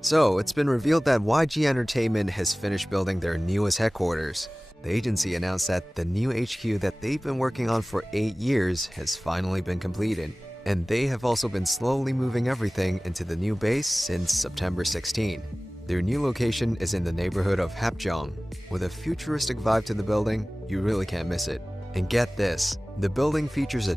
So, it's been revealed that YG Entertainment has finished building their newest headquarters. The agency announced that the new HQ that they've been working on for 8 years has finally been completed, and they have also been slowly moving everything into the new base since September 16. Their new location is in the neighborhood of Hapjeong. With a futuristic vibe to the building, you really can't miss it. And get this, the building features a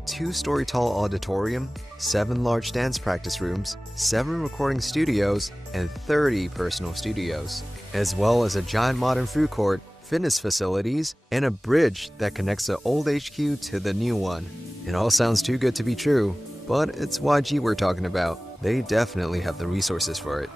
two-story tall auditorium, 7 large dance practice rooms, 7 recording studios, and 30 personal studios, as well as a giant modern food court, fitness facilities, and a bridge that connects the old HQ to the new one. It all sounds too good to be true, but it's YG we're talking about. They definitely have the resources for it.